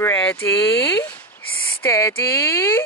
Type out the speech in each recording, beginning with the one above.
Ready, steady,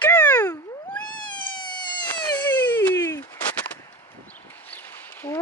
go! Whee!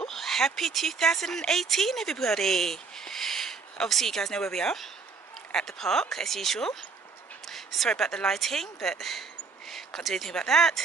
Oh, happy 2018 everybody! Obviously you guys know where we are, at the park as usual. Sorry about the lighting, but can't do anything about that.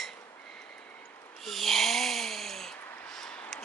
Yay!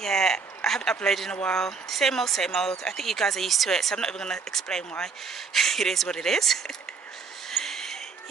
Yeah, I haven't uploaded in a while. Same old, same old. I think you guys are used to it, so I'm not even going to explain why. it is what it is.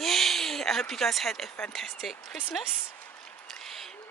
Yay! I hope you guys had a fantastic Christmas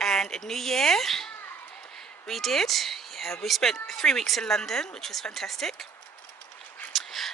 and a New Year. We did. Yeah, we spent three weeks in London, which was fantastic.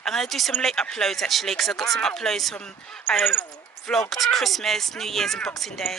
I'm going to do some late uploads actually, because I've got some uploads from I vlogged Christmas, New Year's and Boxing Day.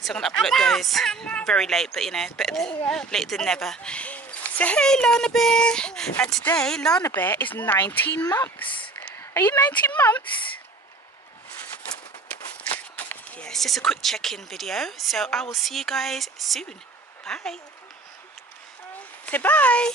So I'm going to upload those very late, but you know, better than, late than never. So hey Lana Bear! And today Lana Bear is 19 months. Are you 19 months? Yeah, it's just a quick check-in video. So I will see you guys soon. Bye. Say bye.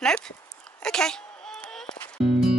Nope. Okay. Thank you.